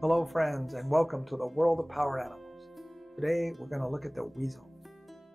Hello, friends, and welcome to the world of power animals. Today, we're going to look at the weasel.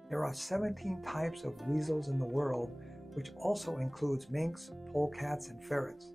There are 17 types of weasels in the world, which also includes minks, polecats, and ferrets.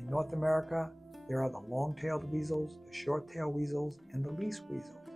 In North America, there are the long-tailed weasels, the short-tailed weasels, and the least weasels.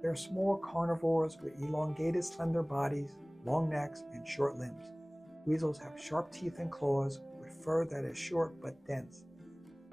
They're small carnivores with elongated, slender bodies, long necks, and short limbs. Weasels have sharp teeth and claws with fur that is short but dense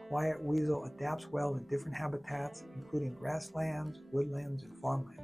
quiet weasel adapts well in different habitats, including grasslands, woodlands, and farmlands.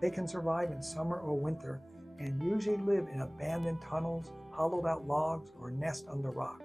They can survive in summer or winter and usually live in abandoned tunnels, hollowed out logs, or nest under rocks.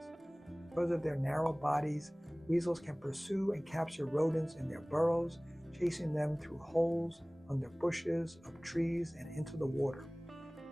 Because of their narrow bodies, weasels can pursue and capture rodents in their burrows, chasing them through holes, under bushes, up trees, and into the water.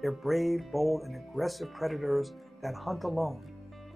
They're brave, bold, and aggressive predators that hunt alone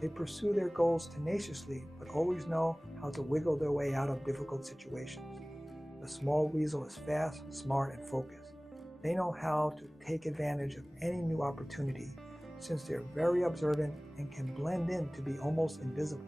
they pursue their goals tenaciously, but always know how to wiggle their way out of difficult situations. The small weasel is fast, smart, and focused. They know how to take advantage of any new opportunity since they're very observant and can blend in to be almost invisible.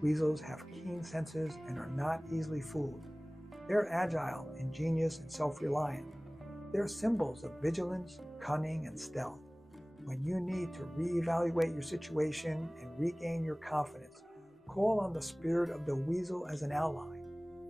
Weasels have keen senses and are not easily fooled. They're agile, ingenious, and self reliant. They're symbols of vigilance, cunning, and stealth when you need to reevaluate your situation and regain your confidence, call on the spirit of the weasel as an ally.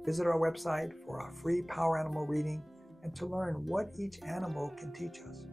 Visit our website for our free power animal reading and to learn what each animal can teach us.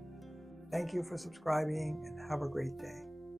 Thank you for subscribing and have a great day.